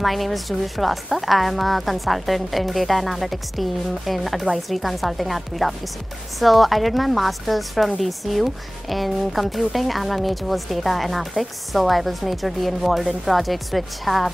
my name is Juhi Shrivastava. I am a consultant in data analytics team in advisory consulting at PwC. So I did my master's from DCU in computing and my major was data analytics. So I was majorly involved in projects which have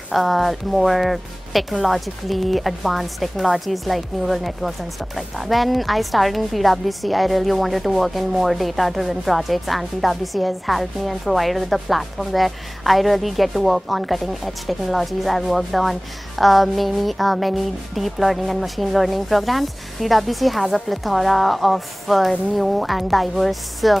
uh, more technologically advanced technologies like neural networks and stuff like that. When I started in PwC, I really wanted to work in more data-driven projects and PwC has helped me and provided with a platform where I really get to work on cutting-edge technologies. I've worked on uh, many, uh, many deep learning and machine learning programs. PwC has a plethora of uh, new and diverse uh,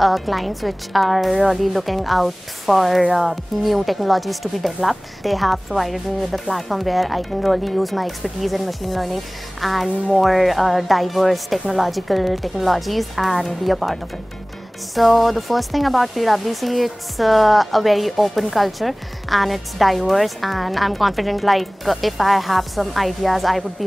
uh, clients which are really looking out for uh, new technologies to be developed. They have provided me with a platform where I can really use my expertise in machine learning and more uh, diverse technological technologies and be a part of it. So the first thing about PwC, it's uh, a very open culture and it's diverse and I'm confident like if I have some ideas I would be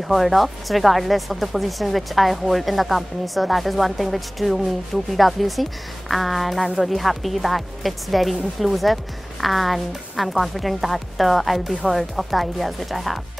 heard of so regardless of the position which I hold in the company. So that is one thing which drew me to PwC and I'm really happy that it's very inclusive and I'm confident that uh, I'll be heard of the ideas which I have.